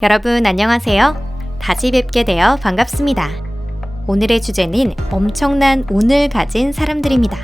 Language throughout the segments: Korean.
여러분 안녕하세요. 다시 뵙게 되어 반갑습니다. 오늘의 주제는 엄청난 운을 가진 사람들입니다.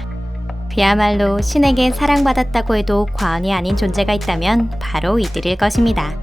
그야말로 신에게 사랑받았다고 해도 과언이 아닌 존재가 있다면 바로 이들일 것입니다.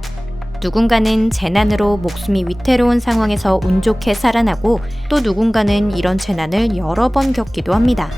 누군가는 재난으로 목숨이 위태로운 상황에서 운 좋게 살아나고 또 누군가는 이런 재난을 여러 번 겪기도 합니다.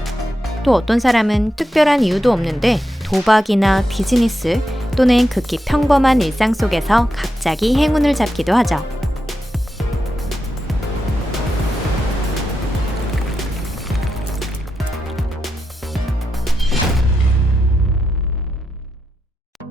또 어떤 사람은 특별한 이유도 없는데 도박이나 비즈니스 또는 극히 평범한 일상 속에서 갑자기 행운을 잡기도 하죠.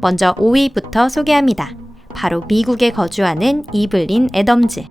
먼저 5위부터 소개합니다. 바로 미국에 거주하는 이블린 애덤즈.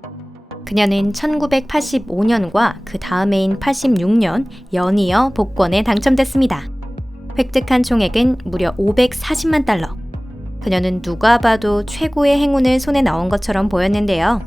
그녀는 1985년과 그 다음해인 86년 연이어 복권에 당첨됐습니다. 획득한 총액은 무려 540만 달러. 그녀는 누가 봐도 최고의 행운을 손에 넣은 것처럼 보였는데요.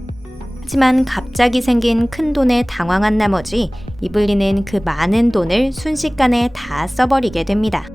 하지만 갑자기 생긴 큰 돈에 당황한 나머지 이블리는 그 많은 돈을 순식간에 다 써버리게 됩니다.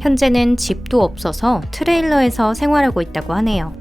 현재는 집도 없어서 트레일러에서 생활하고 있다고 하네요.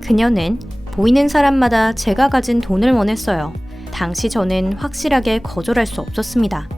그녀는 보이는 사람마다 제가 가진 돈을 원했어요. 당시 저는 확실하게 거절할 수 없었습니다.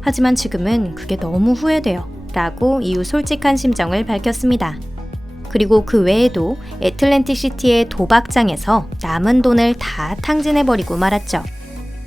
하지만 지금은 그게 너무 후회돼요. 라고 이후 솔직한 심정을 밝혔습니다. 그리고 그 외에도 애틀랜틱 시티의 도박장에서 남은 돈을 다 탕진해버리고 말았죠.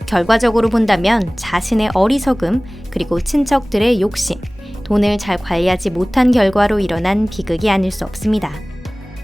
결과적으로 본다면 자신의 어리석음, 그리고 친척들의 욕심, 돈을 잘 관리하지 못한 결과로 일어난 비극이 아닐 수 없습니다.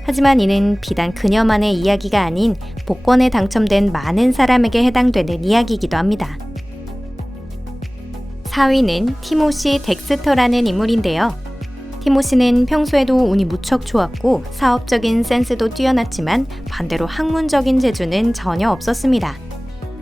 하지만 이는 비단 그녀만의 이야기가 아닌 복권에 당첨된 많은 사람에게 해당되는 이야기이기도 합니다. 4위는 티모시 덱스터라는 인물인데요. 티모시는 평소에도 운이 무척 좋았고 사업적인 센스도 뛰어났지만 반대로 학문적인 재주는 전혀 없었습니다.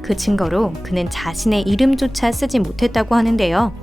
그 증거로 그는 자신의 이름조차 쓰지 못했다고 하는데요.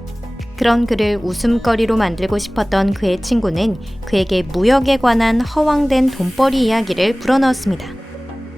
그런 그를 웃음거리로 만들고 싶었던 그의 친구는 그에게 무역에 관한 허황된 돈벌이 이야기를 불어넣었습니다.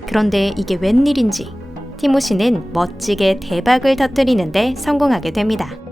그런데 이게 웬일인지 티모시는 멋지게 대박을 터뜨리는데 성공하게 됩니다.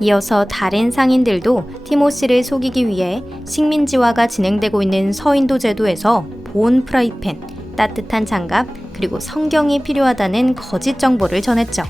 이어서 다른 상인들도 티모시를 속이기 위해 식민지화가 진행되고 있는 서인도 제도에서 보온 프라이팬, 따뜻한 장갑, 그리고 성경이 필요하다는 거짓 정보를 전했죠.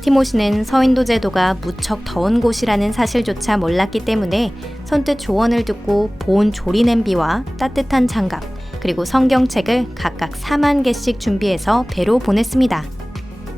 티모시는 서인도 제도가 무척 더운 곳이라는 사실조차 몰랐기 때문에 선뜻 조언을 듣고 보온 조리 냄비와 따뜻한 장갑, 그리고 성경책을 각각 4만 개씩 준비해서 배로 보냈습니다.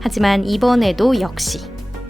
하지만 이번에도 역시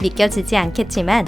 믿겨지지 않겠지만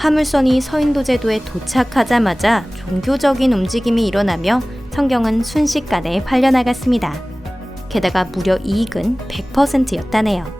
화물선이 서인도 제도에 도착하자마자 종교적인 움직임이 일어나며 성경은 순식간에 팔려나갔습니다. 게다가 무려 이익은 100%였다네요.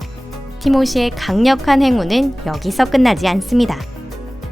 티모시의 강력한 행운은 여기서 끝나지 않습니다.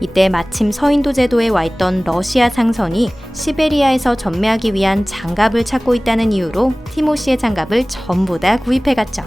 이때 마침 서인도 제도에 와 있던 러시아 상선이 시베리아에서 전매하기 위한 장갑을 찾고 있다는 이유로 티모시의 장갑을 전부 다 구입해 갔죠.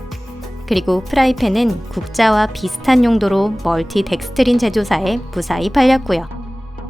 그리고 프라이팬은 국자와 비슷한 용도로 멀티 덱스트린 제조사에 무사히 팔렸고요.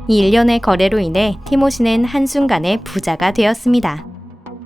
이 일련의 거래로 인해 티모시는 한순간에 부자가 되었습니다.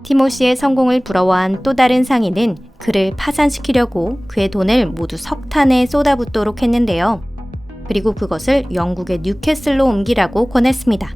티모시의 성공을 부러워한 또 다른 상인은 그를 파산시키려고 그의 돈을 모두 석탄에 쏟아붓도록 했는데요. 그리고 그것을 영국의 뉴캐슬로 옮기라고 권했습니다.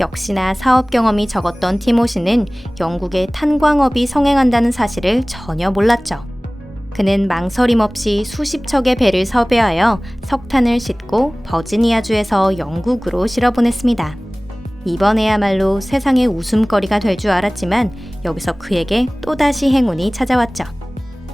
역시나 사업 경험이 적었던 티모시는 영국의 탄광업이 성행한다는 사실을 전혀 몰랐죠. 그는 망설임 없이 수십 척의 배를 섭외하여 석탄을 싣고 버지니아주에서 영국으로 실어보냈습니다. 이번에야말로 세상의 웃음거리가 될 줄 알았지만 여기서 그에게 또다시 행운이 찾아왔죠.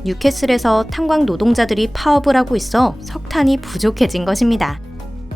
뉴캐슬에서 탄광 노동자들이 파업을 하고 있어 석탄이 부족해진 것입니다.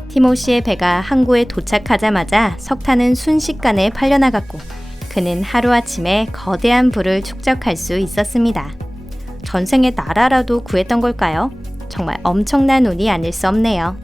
티모시의 배가 항구에 도착하자마자 석탄은 순식간에 팔려나갔고 그는 하루아침에 거대한 부를 축적할 수 있었습니다. 전생의 나라라도 구했던 걸까요? 정말 엄청난 운이 아닐 수 없네요.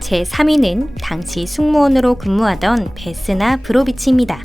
제 3위는 당시 승무원으로 근무하던 베스나 브로비치입니다.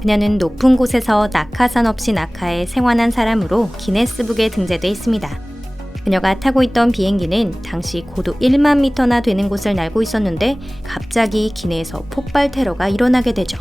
그녀는 높은 곳에서 낙하산 없이 낙하해 생환한 사람으로 기네스북에 등재돼 있습니다. 그녀가 타고 있던 비행기는 당시 고도 1만 미터나 되는 곳을 날고 있었는데 갑자기 기내에서 폭발 테러가 일어나게 되죠.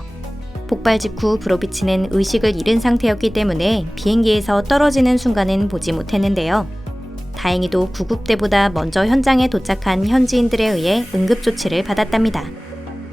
폭발 직후 브로비치는 의식을 잃은 상태였기 때문에 비행기에서 떨어지는 순간은 보지 못했는데요. 다행히도 구급대보다 먼저 현장에 도착한 현지인들에 의해 응급조치를 받았답니다.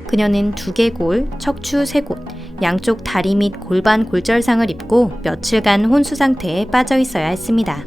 그녀는 두개골, 척추 세 곳, 양쪽 다리 및 골반 골절상을 입고 며칠간 혼수 상태에 빠져 있어야 했습니다.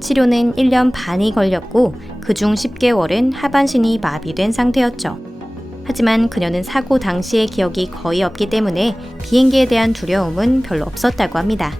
치료는 1년 반이 걸렸고 그중 10개월은 하반신이 마비된 상태였죠. 하지만 그녀는 사고 당시의 기억이 거의 없기 때문에 비행기에 대한 두려움은 별로 없었다고 합니다.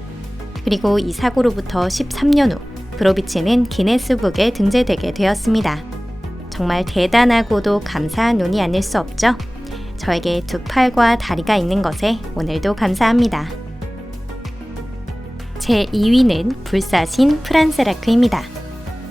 그리고 이 사고로부터 13년 후 브로비치는 기네스북에 등재되게 되었습니다. 정말 대단하고도 감사한 운이 아닐 수 없죠? 저에게 두 팔과 다리가 있는 것에 오늘도 감사합니다. 제 2위는 불사신 프란세라크입니다.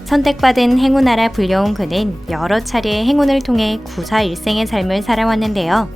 선택받은 행운아라 불려온 그는 여러 차례 행운을 통해 구사 일생의 삶을 살아왔는데요.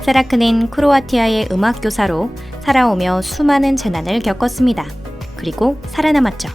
세라크는 크로아티아의 음악교사로 살아오며 수많은 재난을 겪었습니다. 그리고 살아남았죠.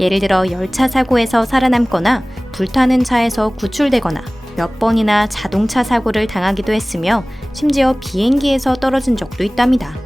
예를 들어 열차 사고에서 살아남거나 불타는 차에서 구출되거나 몇 번이나 자동차 사고를 당하기도 했으며 심지어 비행기에서 떨어진 적도 있답니다.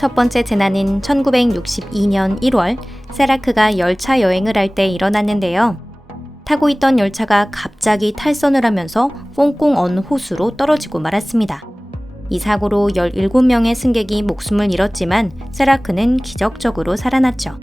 첫 번째 재난은 1962년 1월 세라크가 열차 여행을 할 때 일어났는데요. 타고 있던 열차가 갑자기 탈선을 하면서 꽁꽁 언 호수로 떨어지고 말았습니다. 이 사고로 17명의 승객이 목숨을 잃었지만 세라크는 기적적으로 살아났죠.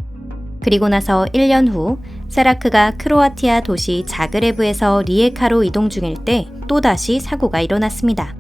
그리고 나서 1년 후 세라크가 크로아티아 도시 자그레브에서 리에카로 이동 중일 때 또다시 사고가 일어났습니다.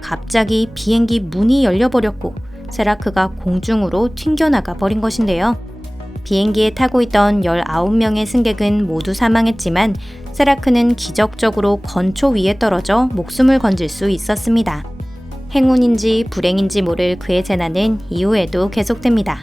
갑자기 비행기 문이 열려버렸고 세라크가 공중으로 튕겨나가 버린 것인데요. 비행기에 타고 있던 19명의 승객은 모두 사망했지만 세라크는 기적적으로 건초 위에 떨어져 목숨을 건질 수 있었습니다. 행운인지 불행인지 모를 그의 재난은 이후에도 계속됩니다.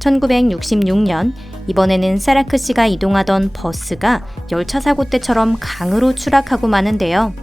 1966년 이번에는 세라크 씨가 이동하던 버스가 열차 사고 때처럼 강으로 추락하고 마는데요.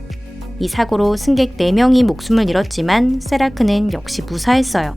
이 사고로 승객 4명이 목숨을 잃었지만 세라크는 역시 무사했어요.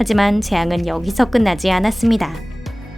하지만 재앙은 여기서 끝나지 않았습니다.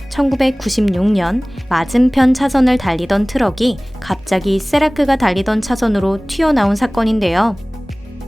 1996년 맞은편 차선을 달리던 트럭이 갑자기 세라크가 달리던 차선으로 튀어나온 사건인데요.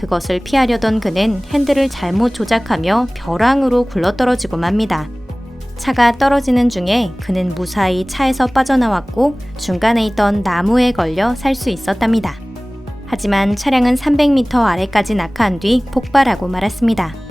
그것을 피하려던 그는 핸들을 잘못 조작하며 벼랑으로 굴러떨어지고 맙니다. 차가 떨어지는 중에 그는 무사히 차에서 빠져나왔고 중간에 있던 나무에 걸려 살 수 있었답니다. 하지만 차량은 300m 아래까지 낙하한 뒤 폭발하고 말았습니다.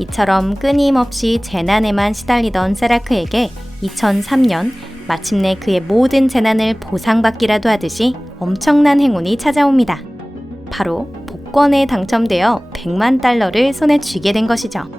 이처럼 끊임없이 재난에만 시달리던 세라크에게 2003년 마침내 그의 모든 재난을 보상받기라도 하듯이 엄청난 행운이 찾아옵니다. 바로 복권에 당첨되어 100만 달러를 손에 쥐게 된 것이죠.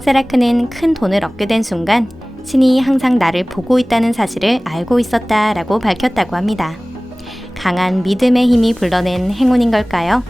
세라크는 큰 돈을 얻게 된 순간 신이 항상 나를 보고 있다는 사실을 알고 있었다라고 밝혔다고 합니다. 강한 믿음의 힘이 불러낸 행운인 걸까요?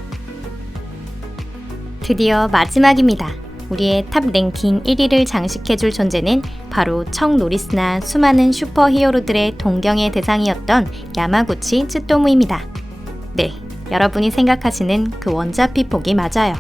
드디어 마지막입니다. 우리의 탑 랭킹 1위를 장식해줄 존재는 바로 청 노리스나 수많은 슈퍼 히어로들의 동경의 대상이었던 야마구치 쯔토무입니다. 네, 여러분이 생각하시는 그 원자 피 폭이 맞아요.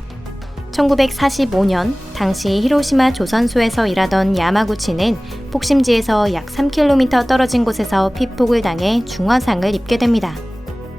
1945년 당시 히로시마 조선소에서 일하던 야마구치는 폭심지에서 약 3km 떨어진 곳에서 피폭을 당해 중화상을 입게 됩니다.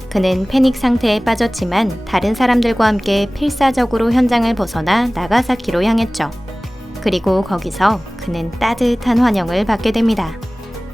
그는 패닉 상태에 빠졌지만 다른 사람들과 함께 필사적으로 현장을 벗어나 나가사키로 향했죠. 그리고 거기서 그는 따뜻한 환영을 받게 됩니다.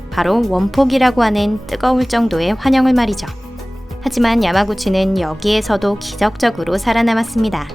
바로 원폭이라고 하는 뜨거울 정도의 환영을 말이죠. 하지만 야마구치는 여기에서도 기적적으로 살아남았습니다.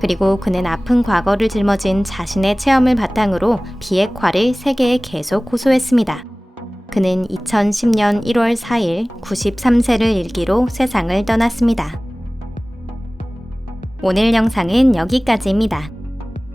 그리고 그는 아픈 과거를 짊어진 자신의 체험을 바탕으로 비핵화를 세계에 계속 호소했습니다. 그는 2010년 1월 4일 93세를 일기로 세상을 떠났습니다. 오늘 영상은 여기까지입니다.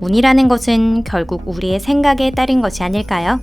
운이라는 것은 결국 우리의 생각에 따른 것이 아닐까요?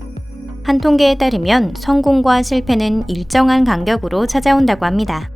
한 통계에 따르면 성공과 실패는 일정한 간격으로 찾아온다고 합니다.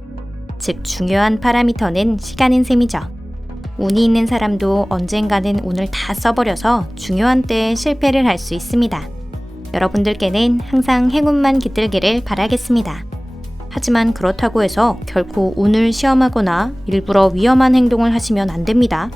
즉, 중요한 파라미터는 시간인 셈이죠. 운이 있는 사람도 언젠가는 운을 다 써버려서 중요한 때에 실패를 할 수 있습니다. 여러분들께는 항상 행운만 깃들기를 바라겠습니다. 하지만 그렇다고 해서 결코 운을 시험하거나 일부러 위험한 행동을 하시면 안 됩니다.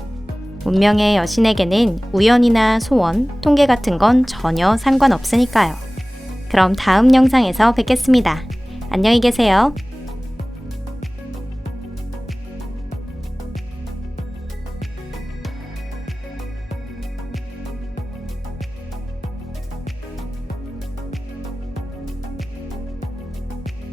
운명의 여신에게는 우연이나 소원, 통계 같은 건 전혀 상관없으니까요. 그럼 다음 영상에서 뵙겠습니다. 안녕히 계세요.